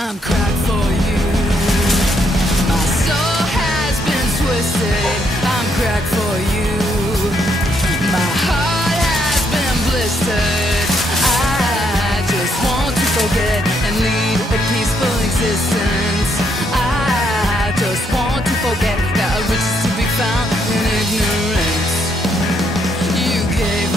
I'm cracked for you.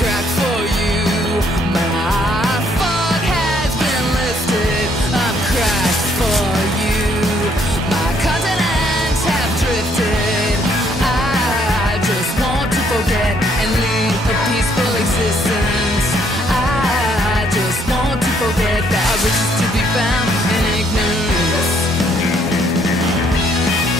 crack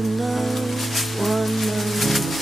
no one knows.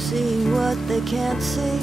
Seeing what they can't see.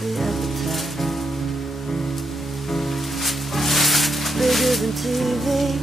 The appetite. Bigger than TV.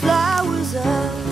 Flowers up.